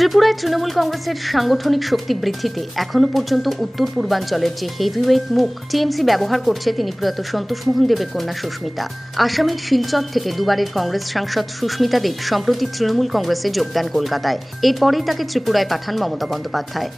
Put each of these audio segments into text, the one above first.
ত্রিপুরায় তৃণমূল কংগ্রেসের সাংগঠনিক শক্তি বৃদ্ধিতে এখনও পর্যন্ত উত্তর পূর্বাঞ্চলের যে হেভিওয়েট মুখ টিএমসি ব্যবহার করছে তিনি প্রয়াত সন্তোষমোহন দেবের কন্যা সুস্মিতা। আসামের শিলচর থেকে দুবারের কংগ্রেস সাংসদ সুস্মিতা দেব সম্প্রতি তৃণমূল কংগ্রেসে যোগদান কলকাতায়। এরপরেই তাকে ত্রিপুরায় পাঠান মমতা বন্দ্যোপাধ্যায়।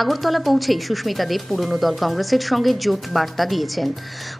আগরতলা পৌঁছেই সুস্মিতা দেব পুরনো দল কংগ্রেসের সঙ্গে জোট বার্তা দিয়েছেন।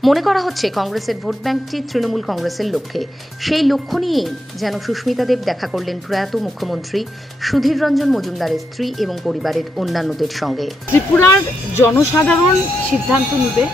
মনে করা হচ্ছে কংগ্রেসের ভোট ব্যাংকটি তৃণমূল কংগ্রেসের লক্ষ্যে। সেই লক্ষ্য নিয়েই যেন সুস্মিতা দেব দেখা করলেন প্রয়াত মুখ্যমন্ত্রী সুধীর রঞ্জন মজুমদারের স্ত্রী এবং পরিবারের অন্যান্যদের সঙ্গে। ত্রিপুরার জনসাধারণ সিদ্ধান্ত নেবে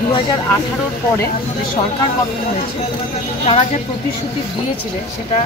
দু হাজার আঠারোর পরে যে সরকার গঠন হয়েছে তারা যে প্রতিশ্রুতি দিয়েছিলেন সেটা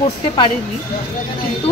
করতে পারেনি। কিন্তু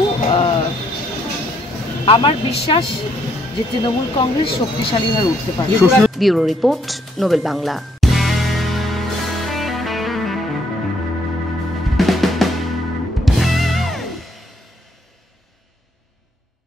আমার বিশ্বাস যে তৃণমূল কংগ্রেস শক্তিশালী হয়ে উঠতে পারে। Bureau report Nobel Bangla.